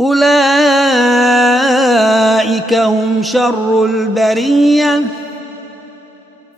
أولئك هم شر البرية.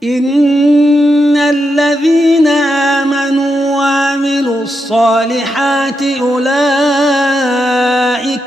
إن الذين آمنوا وعملوا الصالحات أولئك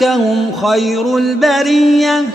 هم خير البرية.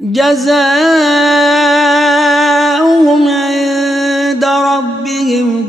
جزاؤهم عند ربهم